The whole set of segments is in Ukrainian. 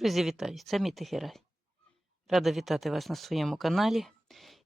Друзі, вітаю! Це мій тихий. Рада вітати вас на своєму каналі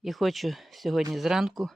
і хочу сьогодні зранку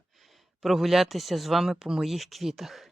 прогулятися з вами по моїх квітах.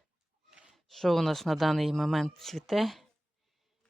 Що у нас на даний момент цвіте,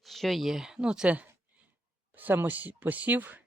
що є. Ну, це самопосів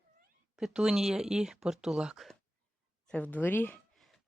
петунія і портулак. Це в дворі.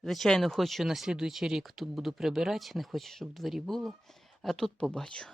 Звичайно, хочу на слідуючий рік тут буду прибирати, не хочу, щоб в дворі було, а тут побачу.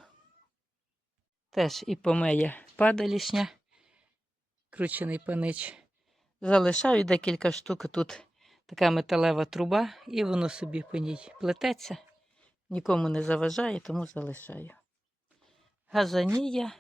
Теж і помея падалішня, кручений панич. Залишаю декілька штук. Тут така металева труба, і воно собі по ній плететься. Нікому не заважає, тому залишаю. Газанія,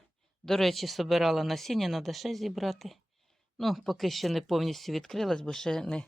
до речі, собирала насіння, треба ще зібрати. Ну, поки ще не повністю відкрилась, бо ще не,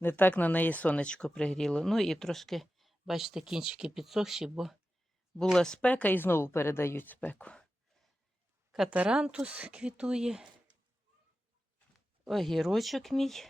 не так на неї сонечко пригріло. Ну і трошки, бачите, кінчики підсохші, бо була спека і знову передають спеку. Катарантус квітує. Огірочок мій.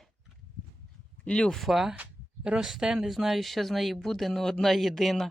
Люфа росте, не знаю, що з неї буде, але одна єдина.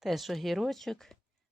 Теж огірочок.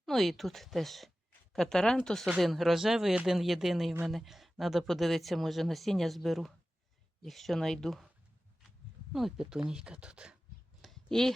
Ну і тут теж катарантус, один рожевий, один єдиний в мене. Треба подивитися, може, насіння зберу, якщо знайду. Ну і петунійка тут. І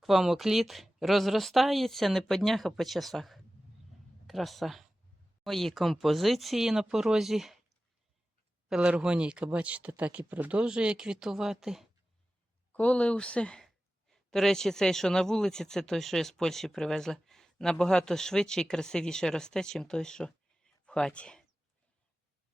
квамокліт розростається не по днях, а по часах. Краса. Мої композиції на порозі. Пеларгонійка, бачите, так і продовжує квітувати. Колеуси. До речі, цей, що на вулиці, це той, що я з Польщі привезла. Набагато швидше і красивіше росте, ніж той, що в хаті.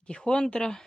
Діхондра,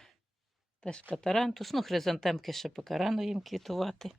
теж катарантус, ну, хризантемки ще поки рано їм квітувати.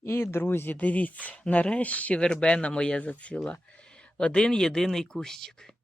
І, друзі, дивіться, нарешті вербена моя зацвіла. Один єдиний кущик.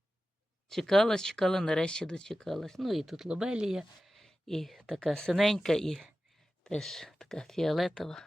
Чекала, чекала, нарешті дочекалась. Ну і тут лобелія, і така синенька, і теж така фіолетова.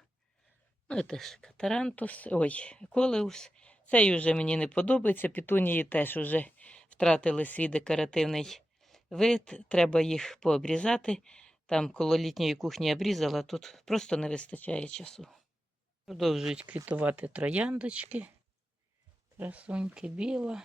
Ну і теж катарантус, ой, колеус. Цей вже мені не подобається. Пітунії теж вже втратили свій декоративний вид. Треба їх пообрізати. Там коло літньої кухні обрізала, тут просто не вистачає часу. Продовжують квітувати трояндочки. Красуньки біла.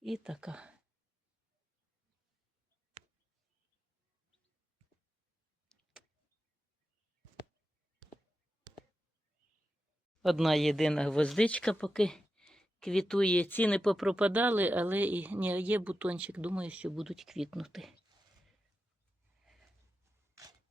І така. Одна єдина гвоздичка поки квітує. Ціни попропадали, але і ні, є бутончик, думаю, що будуть квітнути.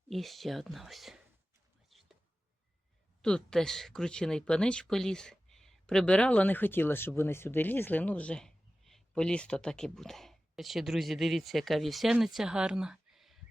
І ще одна ось. Тут теж кручений панич поліз. Прибирала, не хотіла, щоб вони сюди лізли, ну вже поліз, то так і буде. Ще, друзі, дивіться, яка вівсяниця гарна.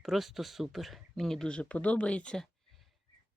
Просто супер. Мені дуже подобається.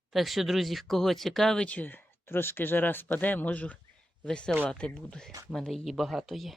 Так що, друзі, кого цікавить, трошки жара спаде, можу веселати буду. У мене її багато є.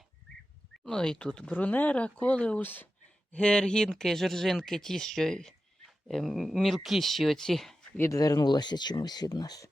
Ну і тут брунера, колеус, георгінки, жоржинки, ті, що е, мілкіші оці відвернулася чомусь від нас.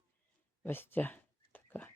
Ось ця така.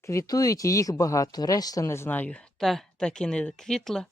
Квітують і їх багато, решта не знаю. Та так і не квітла.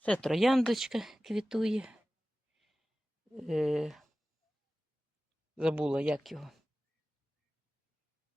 Це трояндочка квітує. Е, Забула, як його.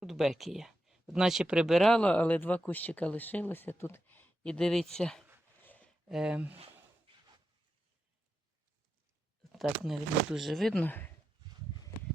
Тут бекія. Наче прибирала, але два кущика лишилося тут. І дивіться, е, так не дуже видно.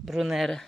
Брунера.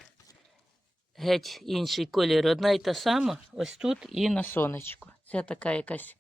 Геть інший колір. Одна й та сама, ось тут і на сонечку. Це така якась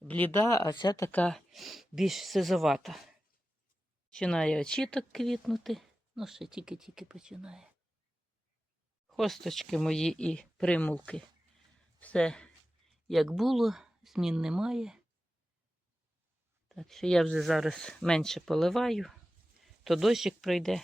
бліда, а ця така більш сизовата. Починає очіток квітнути. Ну, ще тільки-тільки починає. Хосточки мої і примулки. Все як було, змін немає. Так що я вже зараз менше поливаю, то дощик пройде,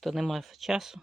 то нема часу.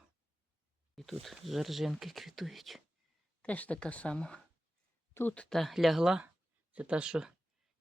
І тут жоржинки квітують. Теж така сама. Тут та лягла, це та, що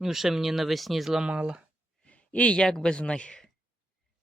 Нюша мені навесні зламала. І як без них.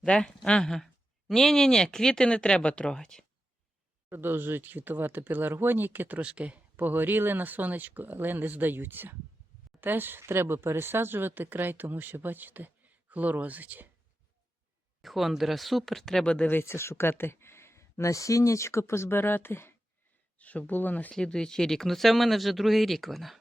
Да? Ага. Ні-ні-ні, квіти не треба трогати. Продовжують квітувати пеларгоніки, трошки погоріли на сонечку, але не здаються. Теж треба пересаджувати край, тому що, бачите, хлорозить. Хондра супер, треба дивитися, шукати насіннячко позбирати, щоб було на слідуючий рік. Ну, це в мене вже другий рік вона.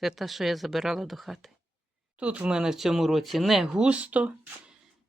Це та, що я забирала до хати. Тут в мене в цьому році не густо.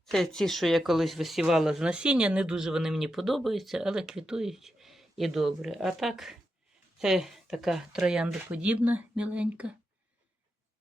Це ці, що я колись висівала з насіння, не дуже вони мені подобаються, але квітують і добре. А так, це така трояндоподібна, міленька.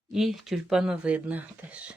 І тюльпановидна теж.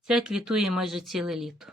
Ця квітує майже ціле літо.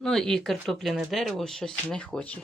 Ну і картопляне дерево щось не хоче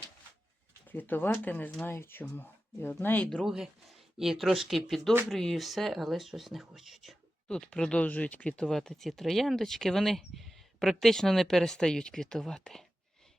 квітувати, не знаю чому. І одне, і друге. І трошки піддобрюю, і все, але щось не хочуть. Тут продовжують квітувати ці трояндочки. Вони практично не перестають квітувати.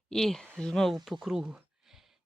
І знову по кругу.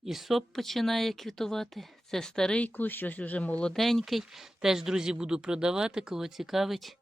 І соп починає квітувати. Це старий кущ, щось вже молоденький. Теж, друзі, буду продавати, кого цікавить,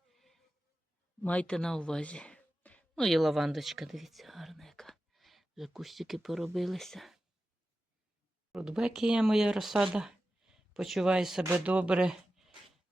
майте на увазі. Ну і лавандочка, дивіться, гарна яка. Вже кустики поробилися. Рудбекія моя розсада почуває себе добре.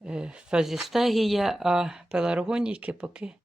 Е, Фазістегія, а пеларгонійки поки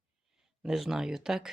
не знаю, так?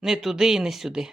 Не туди і не сюди.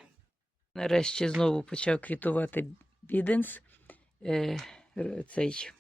Нарешті знову почав квітувати біденс. Е, цей.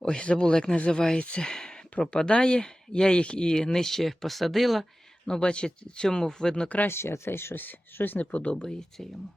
Ой, забула, як називається. Пропадає. Я їх і нижче посадила. Ну, бачите, цьому видно краще, а цей щось, щось не подобається йому.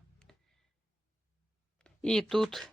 І тут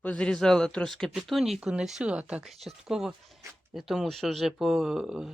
позрізала трошки петунійку, не всю, а так частково, тому що вже по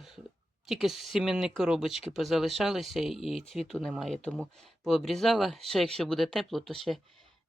тільки сім'яні коробочки позалишалися і цвіту немає, тому пообрізала. Ще якщо буде тепло, то ще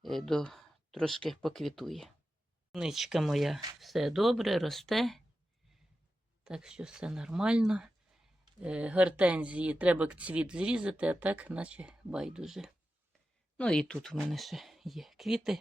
е, до, трошки поквітує. Ничка моя все добре, росте. Так що все нормально. Е, Гортензії треба цвіт зрізати, а так, наче байдуже. Ну і тут в мене ще є квіти,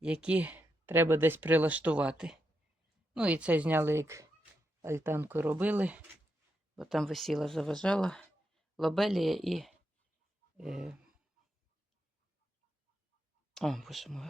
які треба десь прилаштувати. Ну і це зняли, як альтанку робили, бо там висіла, заважала лобелія і. Е... О, боже мой,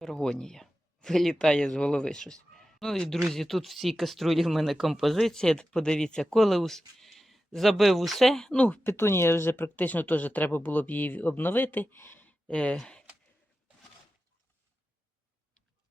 аргонія. Вилітає з голови щось. Ну і друзі, тут в цій каструлі в мене композиція. Подивіться, колеус забив усе. Ну, петунія вже практично теж треба було б її обновити. Е...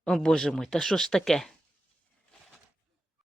О боже мой, та що ж таке?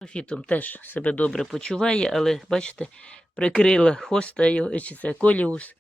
Софітом теж себе добре почуває, але, бачите, прикрила хоста його, чи це коліус.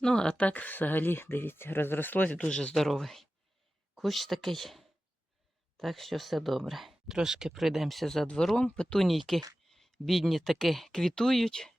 Ну, а так взагалі, дивіться, розрослось дуже здоровий. Кущ такий. Так що все добре. Трошки пройдемося за двором. Петунійки бідні таки квітують,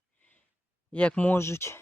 як можуть.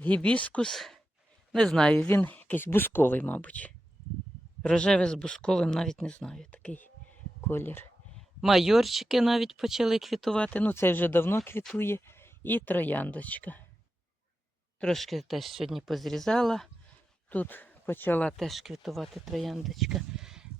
Гібіскус. Не знаю, він якийсь бусковий, мабуть. Рожевий з бусковим, навіть не знаю такий колір. Майорчики навіть почали квітувати. Ну, це вже давно квітує. І трояндочка. Трошки теж сьогодні позрізала. Тут почала теж квітувати трояндочка.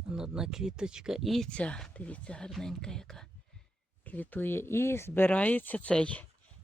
Одна квіточка. І ця, дивіться, гарненька яка квітує. І збирається цей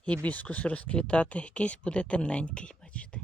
гібіскус розквітати. Якийсь буде темненький, бачите.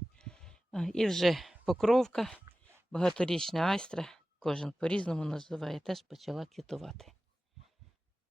І вже покровка, багаторічна айстра, кожен по-різному називає, теж почала квітувати.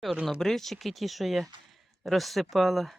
Чорнобривчики, ті, що я розсипала,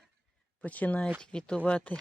починають квітувати.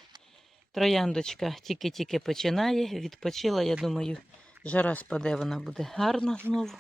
Трояндочка тільки-тільки починає, відпочила, я думаю, жара спаде, вона буде гарна знову.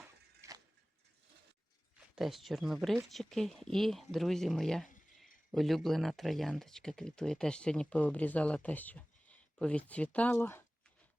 Теж чорнобривчики і, друзі, моя улюблена трояндочка квітує. Теж сьогодні пообрізала те, що повідцвітало,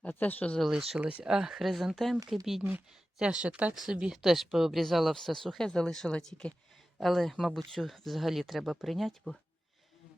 а це, що залишилось. А хризантемки бідні, ця ще так собі, теж пообрізала все сухе, залишила тільки. Але, мабуть, цю взагалі треба прийняти, бо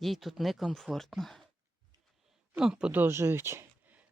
їй тут некомфортно. Ну, подовжують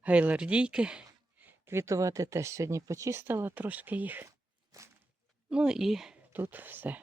гайлардійки квітувати. Теж сьогодні почистила трошки їх. Ну і тут все.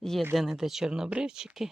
Є де-не-де чорнобривчики.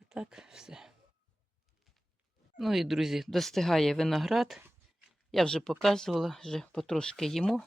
А так все. Ну і, друзі, достигає виноград. Я вже показувала, вже потрошки їмо.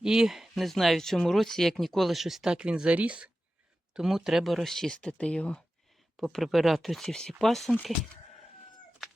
І не знаю, в цьому році, як ніколи, щось так він заріс, тому треба розчистити його, поприбирати ці всі пасанки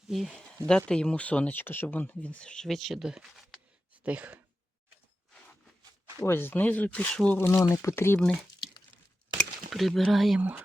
і дати йому сонечко, щоб він, він швидше достиг. Ось знизу пішло, воно не потрібне. Прибираємо.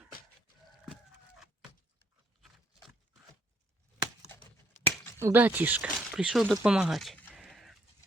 Да, тішка, прийшов допомагати.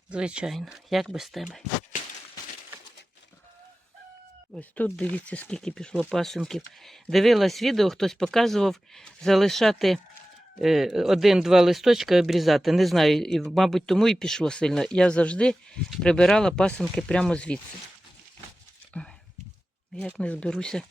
Звичайно, як без тебе. Ось тут дивіться, скільки пішло пасинків. Дивилась відео, хтось показував залишати е, один-два листочка обрізати. Не знаю, і, мабуть, тому і пішло сильно. Я завжди прибирала пасинки прямо звідси. Як не зберуся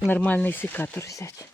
нормальний секатор взяти.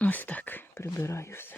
Ось так прибираю все.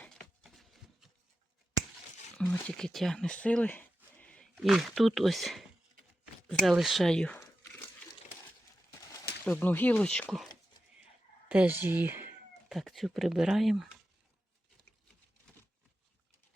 Воно тільки тягне сили. І тут ось залишаю одну гілочку. Теж її так цю прибираємо.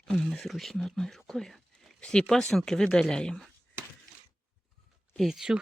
Незручно одною рукою. Всі пасинки видаляємо. І цю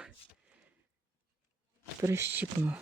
прищіпну.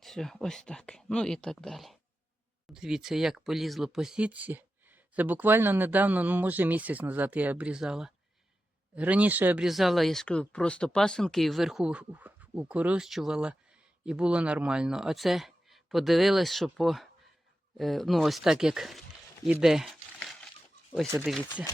Все, ось так. Ну і так далі. Дивіться, як полізло по сітці. Це буквально недавно, ну, може, місяць назад я обрізала. Раніше обрізала я ж кажу, просто пасинки і вверху укорочувала, і було нормально. А це подивилась, що по, е, ну, ось так як іде. Ось дивіться.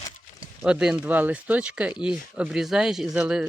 Один-два листочка і обрізаєш і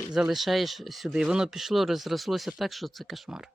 залишаєш сюди. Воно пішло, розрослося так, що це кошмар.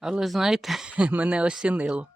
Але знаєте, мене осінило.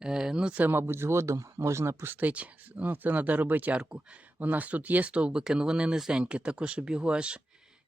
Е, ну, це, мабуть, згодом можна пустити. Ну, це треба робити арку. У нас тут є стовбики, але вони низенькі, також щоб його аж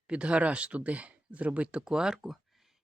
під гараж туди зробити таку арку.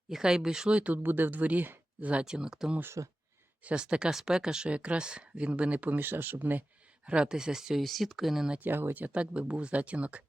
І хай би йшло, і тут буде в дворі затінок, тому що зараз така спека, що якраз він би не помішав, щоб не гратися з цією сіткою, не натягувати, а так би був затінок.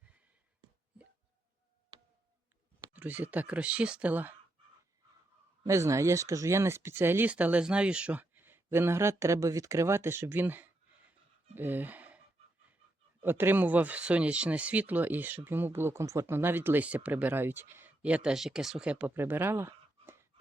Друзі, так розчистила. Не знаю, я ж кажу, я не спеціаліст, але знаю, що виноград треба відкривати, щоб він е, отримував сонячне світло і щоб йому було комфортно. Навіть листя прибирають. Я теж яке сухе поприбирала.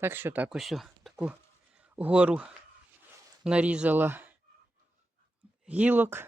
Так що так, ось таку гору нарізала гілок.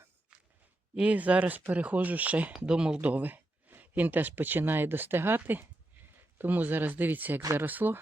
І зараз переходжу ще до Молдови. Він теж починає достигати, тому зараз дивіться, як заросло.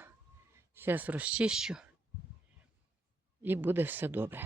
Зараз розчищу і буде все добре.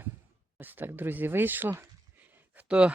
Ось так, друзі, вийшло. Хто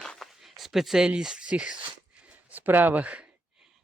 спеціаліст в цих справах,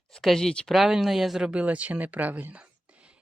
скажіть, правильно я зробила чи неправильно.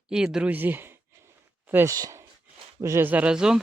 І, друзі, теж вже заразом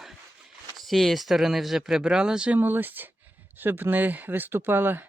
з цієї сторони вже прибрала жимолость, щоб не виступала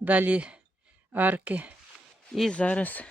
далі арки. І зараз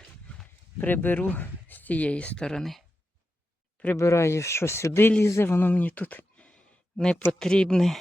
приберу з цієї сторони. Прибираю, що сюди лізе, воно мені тут не потрібне.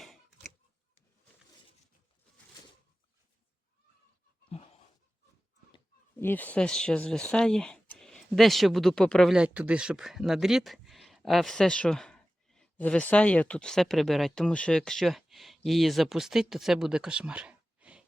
І все, що звисає. Дещо буду поправляти туди, щоб на дріт, а все, що звисає, тут все прибирати. Тому що якщо її запустити, то це буде кошмар.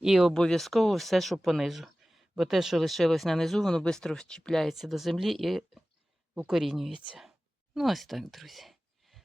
І обов'язково все, що понизу. Бо те, що лишилось на низу, воно швидко вчіпляється до землі і укорінюється. Ну, ось так, друзі.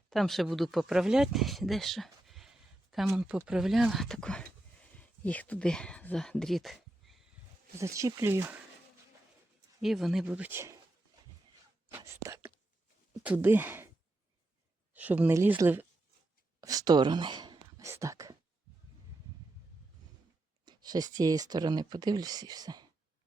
Там ще буду поправляти дещо. Там он поправляла, тако їх туди за дріт зачіплюю. І вони будуть ось так туди, щоб не лізли в- сторони. Ось так. Ще з цієї сторони подивлюся і все.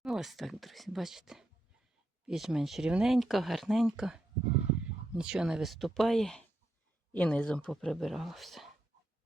Ну, ось так, друзі, бачите. Більш-менш рівненько, гарненько. Нічого не виступає. І низом поприбирала все.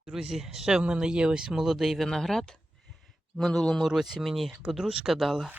Друзі, ще в мене є ось молодий виноград. В минулому році мені подружка дала.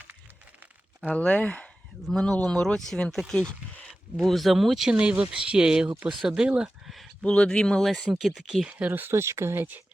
Але в минулому році він такий був замучений взагалі. Я його посадила. Було дві малесенькі такі росточки геть.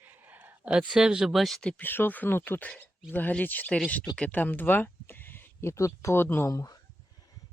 А це вже, бачите, пішов. Ну тут взагалі чотири штуки. Там два і тут по одному.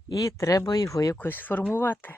І треба його якось формувати.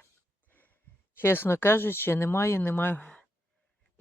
Чесно кажучи, немає, немає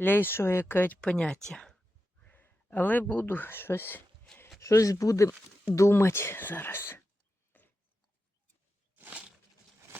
ляйшого якогось поняття. Але буду щось, щось буде думати зараз.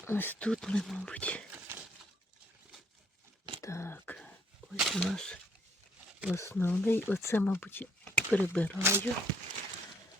Ось тут ми, мабуть. Так, ось у нас основний. Оце, мабуть, прибираю.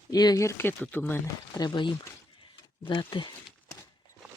І огірки тут у мене. Треба їм дати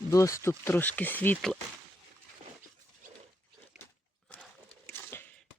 доступ трошки світла.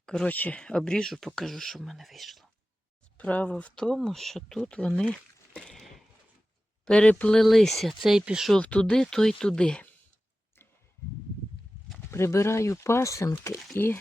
Коротше, обріжу, покажу, що в мене вийшло. Справа в тому, що тут вони переплелися. Цей пішов туди, той туди. Прибираю пасенки і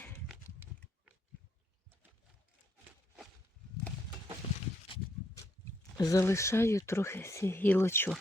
залишаю трохи цих гілочок.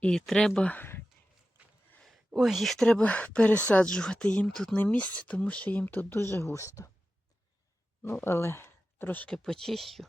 І треба. Ой, їх треба пересаджувати. Їм тут не місце, тому що їм тут дуже густо. Ну, але трошки почищу,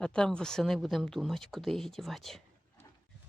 а там восени будемо думати, куди їх дівати.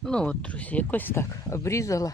Ну от, друзі, якось так обрізала.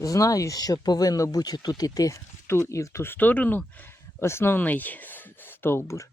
Знаю, що повинно бути тут іти в ту і в ту сторону основний стовбур.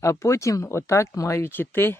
А потім отак мають іти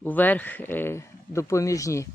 вверх е, допоміжні.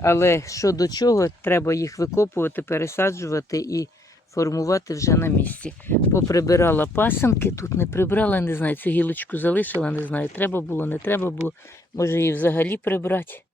Але що до чого, треба їх викопувати, пересаджувати і формувати вже на місці. Поприбирала пасанки, тут не прибрала, не знаю, цю гілочку залишила, не знаю, треба було, не треба було. Може її взагалі прибрати.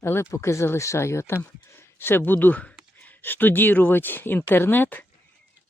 Але поки залишаю. А там ще буду штудірувати інтернет,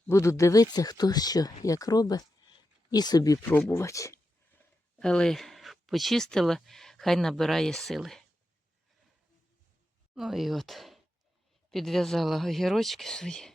буду дивитися, хто що як робить, і собі пробувати. Але почистила, хай набирає сили. Ну і от підв'язала огірочки свої.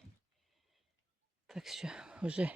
Так що вже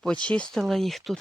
почистила їх тут.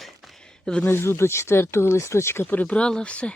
Внизу до четвертого листочка прибрала все.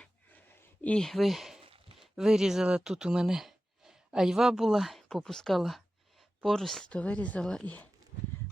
І ви, вирізала тут у мене айва була, попускала порость, то вирізала і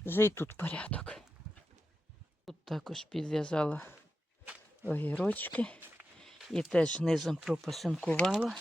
вже й тут порядок. Тут також підв'язала огірочки і теж низом пропасинкувала.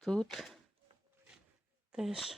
Тут теж.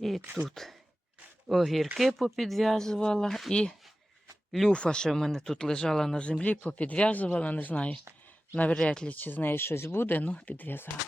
І тут огірки попідв'язувала і люфа, що в мене тут лежала на землі, попідв'язувала, не знаю, навряд ли чи з неї щось буде, ну підв'язала.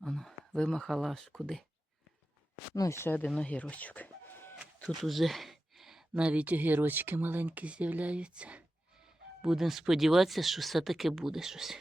Воно вимахала аж куди. Ну і ще один огірочок. Тут уже навіть огірочки маленькі з'являються. Будемо сподіватися, що все-таки буде щось.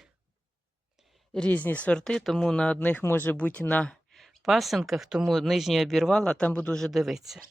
Різні сорти, тому на одних може бути на пасинках, тому нижній обірвала, там буду вже дивитися.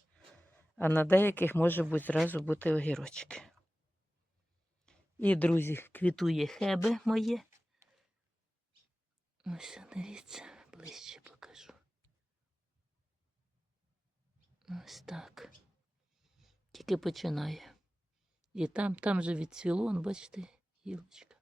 А на деяких може бути зразу бути огірочки. І, друзі, квітує хебе моє. Ось, дивіться, ближче покажу. Ось так. Тільки починає. І там, там же відцвіло, он, бачите, гілочка.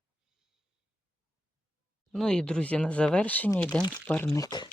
Ну і, друзі, на завершення йдемо в парник.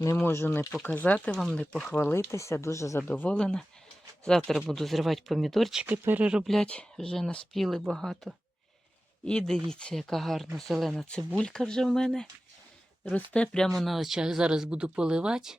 Не можу не показати вам, не похвалитися, дуже задоволена. Завтра буду зривати помідорчики, переробляти, вже наспіли багато. І дивіться, яка гарна зелена цибулька вже в мене. Росте прямо на очах. Зараз буду поливати.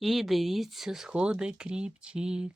І дивіться, сходить кріпчик.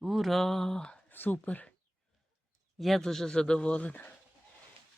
Ура! Супер! Я дуже задоволена.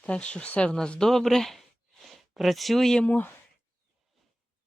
Так що все в нас добре. Працюємо.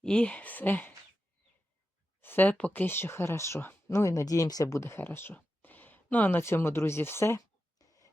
І все, все поки що хорошо. Ну і надіємося, буде хорошо. Ну, а на цьому, друзі, все.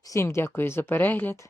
Всім дякую за перегляд,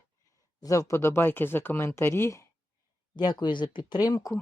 за вподобайки, за коментарі. Дякую за підтримку.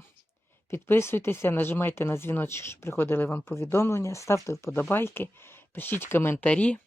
Підписуйтеся, нажимайте на дзвіночок, щоб приходили вам повідомлення, ставте вподобайки, пишіть коментарі.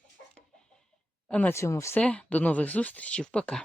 А на цьому все. До нових зустрічей. Пока.